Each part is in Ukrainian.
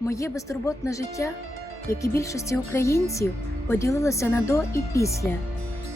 Моє безтурботне життя, як і більшості українців, поділилося на до і після.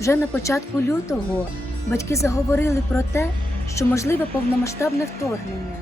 Вже на початку лютого батьки заговорили про те, що можливе повномасштабне вторгнення.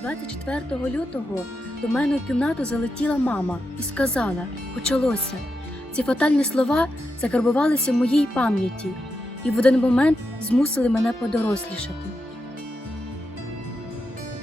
24 лютого до мене в кімнату залетіла мама і сказала: почалося. Ці фатальні слова закарбувалися в моїй пам'яті і в один момент змусили мене подорослішати.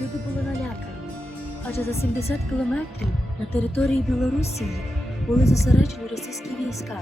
Люди були налякані, адже за 70 кілометрів на території Білорусі були зосереджені російські війська.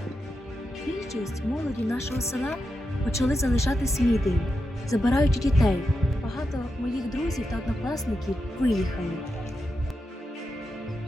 Більшість молоді нашого села почали залишати сміди, забираючи дітей. Багато моїх друзів та однокласників виїхали.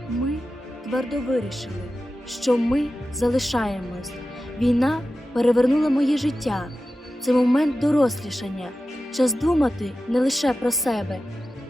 Ми твердо вирішили, що ми залишаємось. Війна перевернула моє життя. Це момент дорослішання, час думати не лише про себе.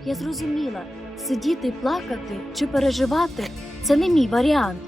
Я зрозуміла, сидіти, плакати чи переживати це не мій варіант.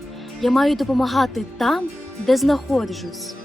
Я маю допомагати там, де знаходжусь.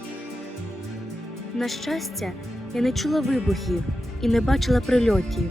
На щастя, я не чула вибухів і не бачила прильотів.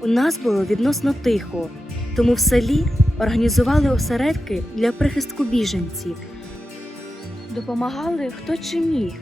У нас було відносно тихо, тому в селі організували осередки для прихистку біженців. Допомагали хто чи міг,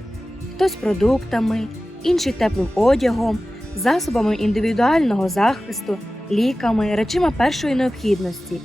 хтось продуктами, інший теплим одягом, засобами індивідуального захисту, ліками, речима першої необхідності.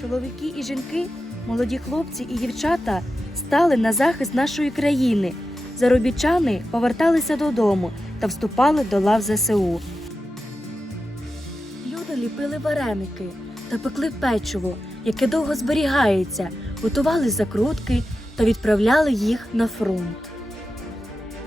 Чоловіки і жінки, молоді хлопці і дівчата стали на захист нашої країни. Заробітчани поверталися додому та вступали до лав ЗСУ. Люди ліпили вареники та пекли печиво, яке довго зберігається, готували закрутки та відправляли їх на фронт.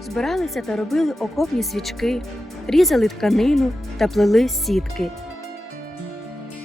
Збиралися та робили окопні свічки, різали тканину та плели сітки.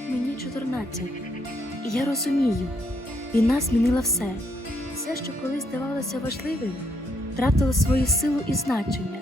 Мені 14, і я розумію, війна змінила все. Все, що колись здавалося важливим, втратило свою силу і значення.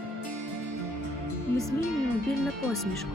Ми змінюємо біль на посмішку,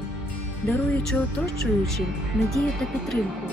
даруючи оточуючим надію та підтримку.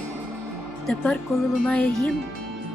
Тепер, коли лунає гімн,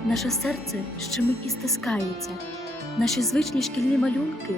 наше серце щемить і стискається. Наші звичні шкільні малюнки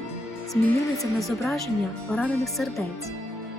змінилися на зображення поранених сердець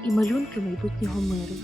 і малюнки майбутнього миру.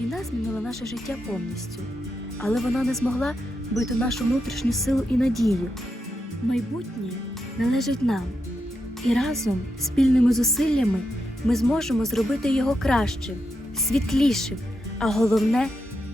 Війна змінила наше життя повністю, але вона не змогла бити нашу внутрішню силу і надію. Майбутнє належить нам, і разом, спільними зусиллями, ми зможемо зробити його кращим, світлішим, а головне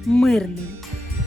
мирним.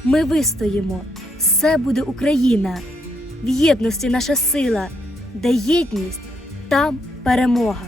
Ми вистоїмо, все буде Україна. В єдності наша сила, де єдність, там перемога.